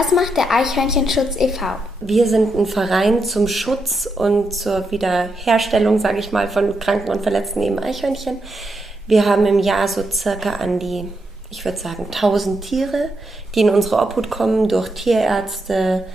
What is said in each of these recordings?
Was macht der Eichhörnchenschutz e.V.? Wir sind ein Verein zum Schutz und zur Wiederherstellung, sage ich mal, von kranken und verletzten eben Eichhörnchen. Wir haben im Jahr so circa an die, ich würde sagen, 1000 Tiere, die in unsere Obhut kommen durch Tierärzte,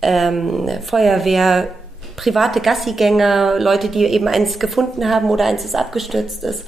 ähm, Feuerwehr, private Gassigänger, Leute, die eben eins gefunden haben oder eins ist abgestürzt ist.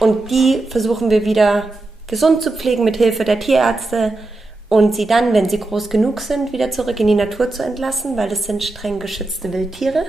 Und die versuchen wir wieder gesund zu pflegen mit Hilfe der Tierärzte und sie dann, wenn sie groß genug sind, wieder zurück in die Natur zu entlassen, weil das sind streng geschützte Wildtiere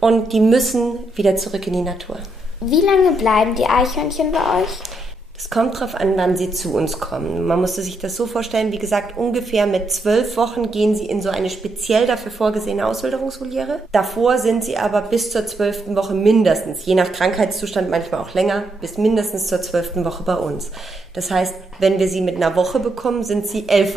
und die müssen wieder zurück in die Natur. Wie lange bleiben die Eichhörnchen bei euch? Es kommt darauf an, wann sie zu uns kommen. Man musste sich das so vorstellen, wie gesagt, ungefähr mit zwölf Wochen gehen sie in so eine speziell dafür vorgesehene Auswilderungsvoliere. Davor sind sie aber bis zur zwölften Woche mindestens, je nach Krankheitszustand manchmal auch länger, bis mindestens zur zwölften Woche bei uns. Das heißt, wenn wir sie mit einer Woche bekommen, sind sie elf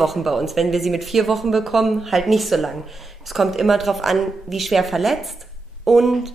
Wochen bei uns. Wenn wir sie mit vier Wochen bekommen, halt nicht so lang. Es kommt immer darauf an, wie schwer verletzt und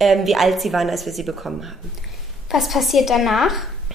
ähm, wie alt sie waren, als wir sie bekommen haben. Was passiert danach?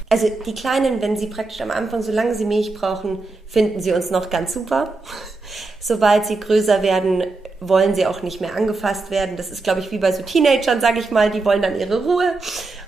Also die Kleinen, wenn sie praktisch am Anfang, solange sie Milch brauchen, finden sie uns noch ganz super. Sobald sie größer werden, wollen sie auch nicht mehr angefasst werden. Das ist, glaube ich, wie bei so Teenagern, sage ich mal, die wollen dann ihre Ruhe.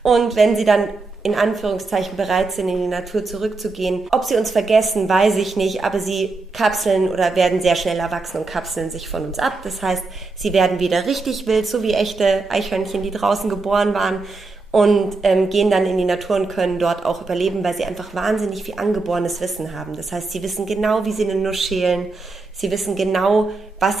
Und wenn sie dann in Anführungszeichen bereit sind, in die Natur zurückzugehen. Ob sie uns vergessen, weiß ich nicht, aber sie kapseln oder werden sehr schnell erwachsen und kapseln sich von uns ab. Das heißt, sie werden wieder richtig wild, so wie echte Eichhörnchen, die draußen geboren waren und ähm, gehen dann in die Natur und können dort auch überleben, weil sie einfach wahnsinnig viel angeborenes Wissen haben. Das heißt, sie wissen genau, wie sie eine Nuss schälen. Sie wissen genau, was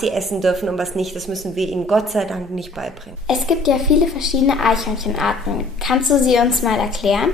sie essen dürfen und was nicht. Das müssen wir ihnen Gott sei Dank nicht beibringen. Es gibt ja viele verschiedene Eichhörnchenarten. Kannst du sie uns mal erklären?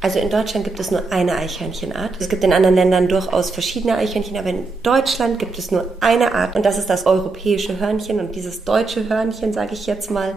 Also in Deutschland gibt es nur eine Eichhörnchenart. Es gibt in anderen Ländern durchaus verschiedene Eichhörnchen, aber in Deutschland gibt es nur eine Art und das ist das europäische Hörnchen und dieses deutsche Hörnchen, sage ich jetzt mal,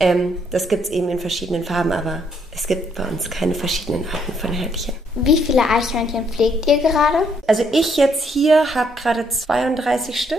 ähm, das gibt es eben in verschiedenen Farben, aber es gibt bei uns keine verschiedenen Arten von Hörnchen. Wie viele Eichhörnchen pflegt ihr gerade? Also ich jetzt hier habe gerade 32 Stück.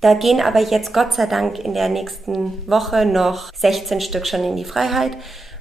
Da gehen aber jetzt Gott sei Dank in der nächsten Woche noch 16 Stück schon in die Freiheit.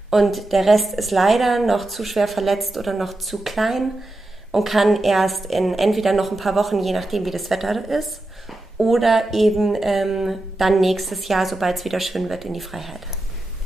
Und der Rest ist leider noch zu schwer verletzt oder noch zu klein und kann erst in entweder noch ein paar Wochen, je nachdem wie das Wetter ist, oder eben ähm, dann nächstes Jahr, sobald es wieder schön wird, in die Freiheit.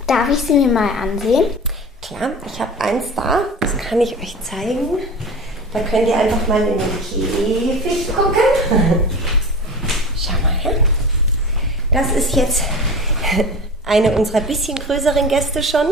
Darf ich sie mir mal ansehen? Klar, ich habe eins da, das kann ich euch zeigen. Da könnt ihr einfach mal in den Käfig gucken. Schau mal her. Das ist jetzt eine unserer bisschen größeren Gäste schon.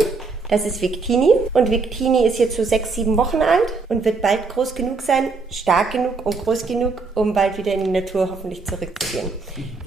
Das ist Victini. Und Victini ist jetzt so sechs, sieben Wochen alt und wird bald groß genug sein, stark genug und groß genug, um bald wieder in die Natur hoffentlich zurückzugehen.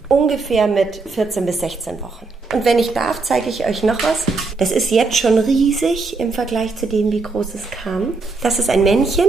Ungefähr mit 14 bis 16 Wochen. Und wenn ich darf, zeige ich euch noch was. Das ist jetzt schon riesig im Vergleich zu dem, wie groß es kam. Das ist ein Männchen.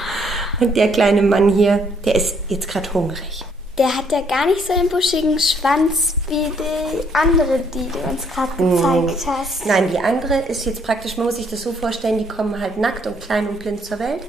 Und der kleine Mann hier, der ist jetzt gerade hungrig der hat ja gar nicht so einen buschigen Schwanz wie die andere, die du uns gerade mhm. gezeigt hast. Nein, die andere ist jetzt praktisch, man muss sich das so vorstellen, die kommen halt nackt und klein und blind zur Welt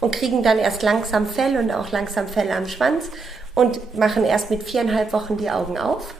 und kriegen dann erst langsam Fell und auch langsam Fell am Schwanz und machen erst mit viereinhalb Wochen die Augen auf.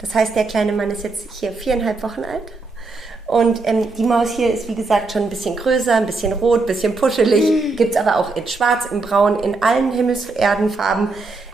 Das heißt, der kleine Mann ist jetzt hier viereinhalb Wochen alt. Und ähm, die Maus hier ist, wie gesagt, schon ein bisschen größer, ein bisschen rot, ein bisschen puschelig. Mhm. Gibt es aber auch in schwarz, in braun, in allen Himmelserdenfarben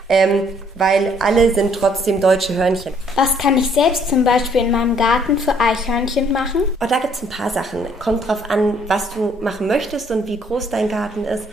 ähm, weil alle sind trotzdem deutsche Hörnchen. Was kann ich selbst zum Beispiel in meinem Garten für Eichhörnchen machen? Oh, da gibt es ein paar Sachen. Kommt drauf an, was du machen möchtest und wie groß dein Garten ist.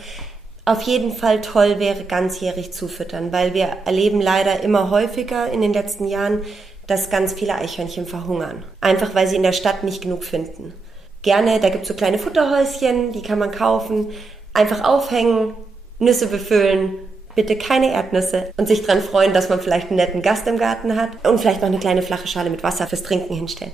Auf jeden Fall toll wäre ganzjährig zu füttern, weil wir erleben leider immer häufiger in den letzten Jahren, dass ganz viele Eichhörnchen verhungern. Einfach weil sie in der Stadt nicht genug finden. Gerne, da gibt es so kleine Futterhäuschen, die kann man kaufen, einfach aufhängen, Nüsse befüllen bitte keine Erdnüsse und sich dran freuen, dass man vielleicht einen netten Gast im Garten hat und vielleicht noch eine kleine flache Schale mit Wasser fürs Trinken hinstellen.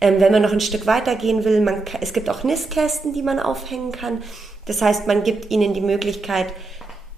Ähm, wenn man noch ein Stück weiter gehen will, man, es gibt auch Nistkästen, die man aufhängen kann. Das heißt, man gibt ihnen die Möglichkeit,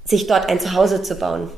sich dort ein Zuhause zu bauen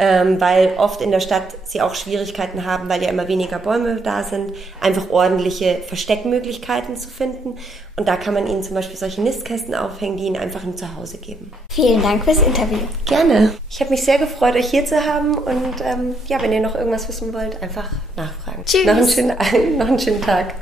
ähm, weil oft in der Stadt sie auch Schwierigkeiten haben, weil ja immer weniger Bäume da sind, einfach ordentliche Versteckmöglichkeiten zu finden. Und da kann man ihnen zum Beispiel solche Nistkästen aufhängen, die ihnen einfach ein Zuhause geben. Vielen Dank fürs Interview. Gerne. Ich habe mich sehr gefreut, euch hier zu haben. Und ähm, ja, wenn ihr noch irgendwas wissen wollt, einfach nachfragen. Tschüss. Noch einen schönen, noch einen schönen Tag.